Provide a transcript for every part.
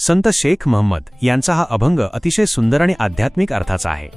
संत शेख महम्मद यांचा हा अभंग अतिशय सुंदर आणि आध्यात्मिक अर्थाचा आहे.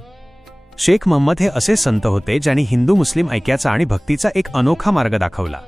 शेख महम्मद हे असे संत होते ज्यांनी हिंदू मुस्लिम ऐक्याचा आणि भक्तीचा एक अनोखा मार्ग दाखवला.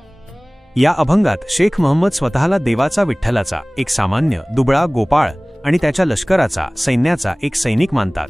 या अभंगात शेख महम्मद स्वतःला देवाचा विठ्ठलाचा एक सामान्य दुबळा गोपाळ आणि त्याच्या लष्कराचा सैन्याचा एक सैनिक मानतात.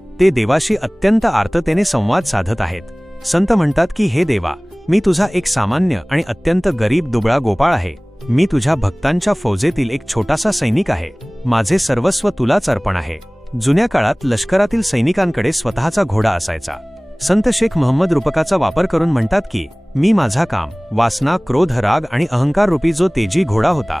ते देवाशी अत्यंत आर्ततेने संवाद साधत आहेत. संत म्हणतात की हे देवा मी तुझा एक सामान्य आणि अत्यंत गरीब दुबळा गोपाळ आहे. मी तुझ्या भक्तांच्या फौजेतील एक छोटासा सैनिक आहे. माझे सर्वस्व तुलाच अर्पण आहे. जुन्या काळात लष्करातील सैनिकांकडे स्वतःचा घोडा असायचा. संत शेख महम्मद रूपकाचा वापर करून म्हणतात की मी माझा काम वासना क्रोध राग आणि अहंकार रूपी जो तेजी घोडा होता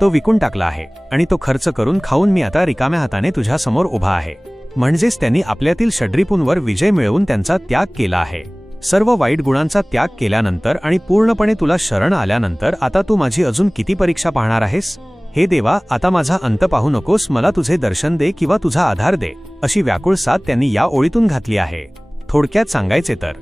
तो विकून टाकला आहे आणि तो खर्च करून खाऊन मी आता रिकाम्या हाताने तुझ्या समोर उभा आहे. म्हणजेच त्यांनी आपल्यातील षड्रिपूंवर विजय मिळवून त्यांचा त्याग केला आहे. सर्व वाईट गुणांचा त्याग केल्यानंतर आणि पूर्णपणे तुला शरण आल्यानंतर आता तू माझी अजून किती परीक्षा पाहणार आहेस? हे देवा आता माझा अंत पाहू नकोस मला तुझे दर्शन दे किंवा तुझा आधार दे अशी व्याकुळ साथ त्यांनी या ओळीतून घातली आहे. थोडक्यात सांगायचे तर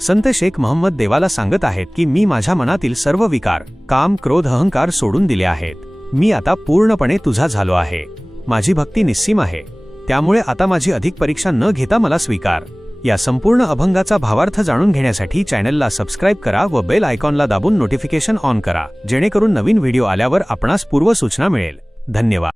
संत शेख महम्मद देवाला सांगत आहेत की मी माझ्या मनातील सर्व विकार काम क्रोध अहंकार सोडून दिले आहेत. मी आता पूर्णपणे तुझा झालो आहे. माझी भक्ती निस्सीम आहे. त्यामुळे आता माझी अधिक परीक्षा न घेता मला स्वीकार. या संपूर्ण अभंगाचा भावार्थ जाणून घेण्यासाठी चॅनलला सबस्क्राईब करा व बेल आयकॉनला दाबून नोटिफिकेशन ऑन करा जेणेकरून नवीन व्हिडिओ आल्यावर आपणास पूर्वसूचना मिळेल. धन्यवाद.